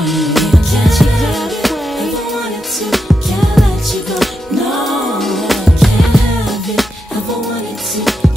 Can't let you get away I. Can't go. No, have it wanted to.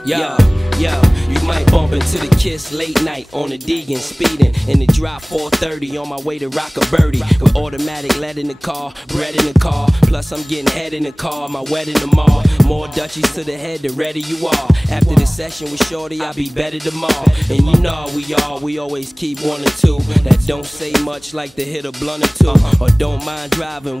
Yo, yo, yo, you might bump into the kiss late night on the Deegan speeding in the drop 430 on my way to rock a birdie with automatic lead in the car, bread in the car. Plus I'm getting head in the car, my wet in the mall. More Dutchies to the head, the ready you are. After the session with Shorty, I'll be better tomorrow. And you know we all, we always keep one or two that don't say much like to hit a blunt or two. Or don't mind driving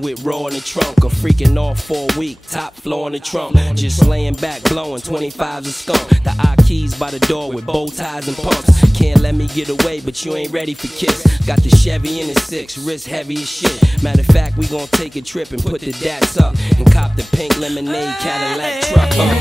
with raw in the trunk. Or freaking off for a week, top floor in the trunk. Just laying back, blowing 25s a skunk. The keys by the door with bow ties and pumps. Can't let me get away, but you ain't ready for kiss. Got the Chevy in the six, wrist heavy as shit. Matter of fact, we gon' take a trip and put the dats up. And cop the pink lemonade Cadillac truck can't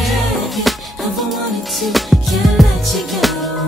let you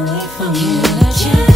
away from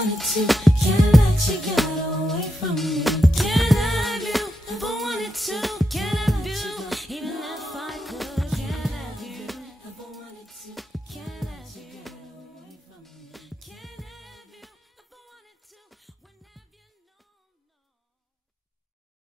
wanted to, can't let you go.